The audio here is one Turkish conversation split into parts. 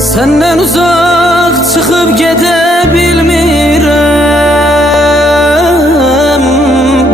Senden uzak çıkıp gidebilmirəm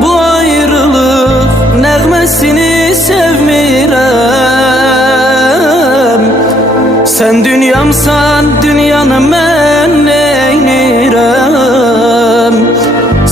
Bu ayrılıq nəğməsini sevmirəm Sen dünyamsan dünyanı mən neynirəm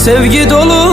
Sevgi dolu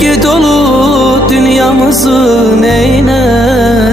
Sevgi dolu dünyamızı neynedin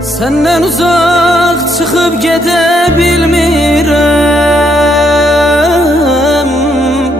Senden uzak çıkıp gidebilmirəm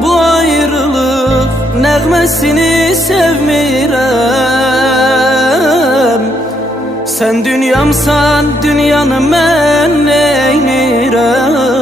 Bu ayrılıq nəğməsini sevmirəm Sen dünyamsan dünyanı mən neynirəm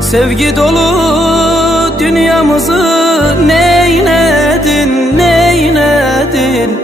Sevgi dolu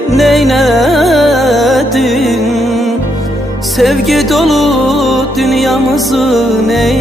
neynedin Sevgi dolu dünyamızı neynedin